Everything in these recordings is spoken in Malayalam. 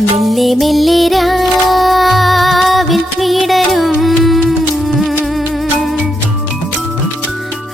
മെല്ലെ മെല്ലെ രാവിൽ പീഡരും.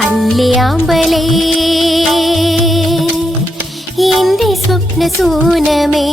അല്ലിയാമ്പലേ എന്റെ സ്വപ്ന സൂനമേ.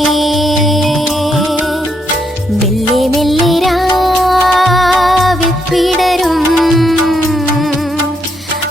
മെല്ലെ മെല്ലെ രാവിൽ പീഡരും.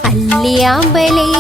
അല്ലിയാമ്പലേ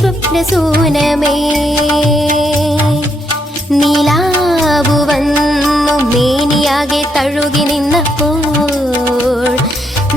സ്വപ്ന സൂനമേ. നീലാവു വന്നു മേനിയാകെ തഴുകി നിന്നപ്പോൾ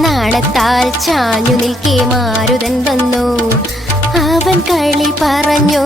നാണത്താൽ ചാഞ്ഞു നിൽക്കെ മാരുതൻ വന്നു. അവൻ കളി പറഞ്ഞു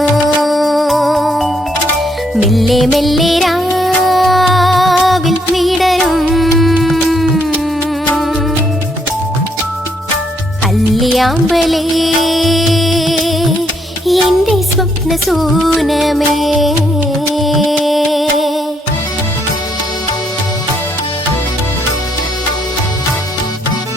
മെല്ലെ മെല്ലെ രാവിൽ വിടരും അല്ലിയാമ്പലേ എന്റെ സ്വപ്ന സൂനമേ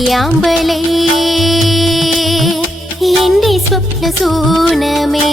അല്ലിയാമ്പലേ എന്റെ സ്വപ്ന സൂനമേ.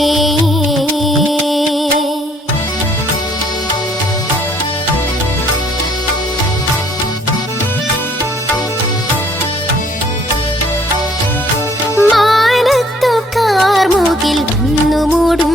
മാനത്തു കാർമുകിൽ വന്നു മൂടുന്നു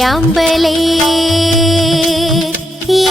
അമ്പലേ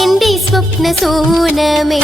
എന്റെ സ്വപ്ന സോനമേ.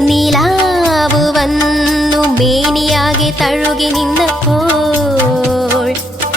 നിലാവ് വന്നു മേനിയാകെ തഴുകി നിന്നപ്പോൾ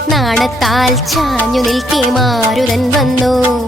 നാണത്താൽ ചാഞ്ഞു നിൽക്കെ മാരുതൻ വന്നു.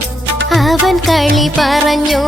അവൻ കളി പറഞ്ഞു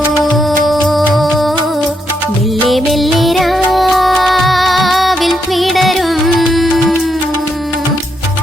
മെല്ലെ മെല്ലെ രാവിൽ വിടരും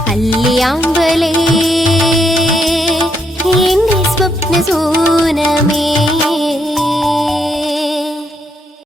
അല്ലിയാമ്പലേ.